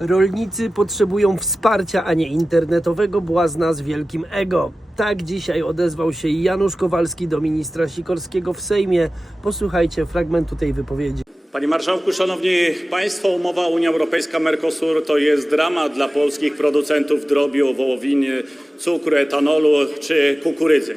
Rolnicy potrzebują wsparcia, a nie internetowego błazna z wielkim ego. Tak dzisiaj odezwał się Janusz Kowalski do ministra Sikorskiego w Sejmie. Posłuchajcie fragmentu tej wypowiedzi. Panie Marszałku, Szanowni Państwo, umowa Unia Europejska-Mercosur to jest dramat dla polskich producentów drobiu, wołowiny, cukru, etanolu czy kukurydzy.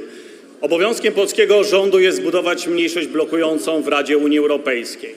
Obowiązkiem polskiego rządu jest zbudować mniejszość blokującą w Radzie Unii Europejskiej.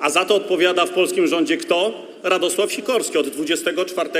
A za to odpowiada w polskim rządzie kto? Radosław Sikorski od 24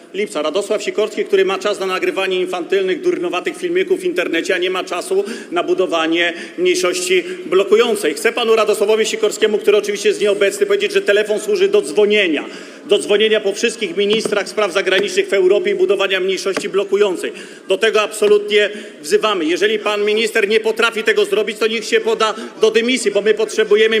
lipca. Radosław Sikorski, który ma czas na nagrywanie infantylnych, durnowatych filmików w internecie, a nie ma czasu na budowanie mniejszości blokującej. Chcę panu Radosławowi Sikorskiemu, który oczywiście jest nieobecny, powiedzieć, że telefon służy do dzwonienia. Do dzwonienia po wszystkich ministrach spraw zagranicznych w Europie i budowania mniejszości blokującej. Do tego absolutnie wzywamy. Jeżeli pan minister nie potrafi tego zrobić, to niech się poda do dymisji, bo my potrzebujemy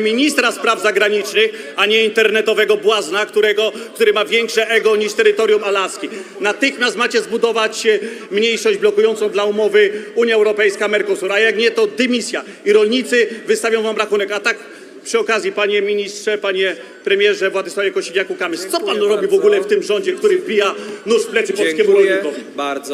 ministra spraw zagranicznych, a nie internetowego błazna, którego, który ma większe ego niż terytorium Alaski. Natychmiast macie zbudować e, mniejszość blokującą dla umowy Unia Europejska-Mercosur, a jak nie, to dymisja. I rolnicy wystawią wam rachunek. A tak przy okazji, panie ministrze, panie premierze Władysławie Kosiniaku-Kamysz, co pan robi w ogóle w tym rządzie, który wbija nóż w plecy polskiemu Dziękuję rolnikowi? bardzo.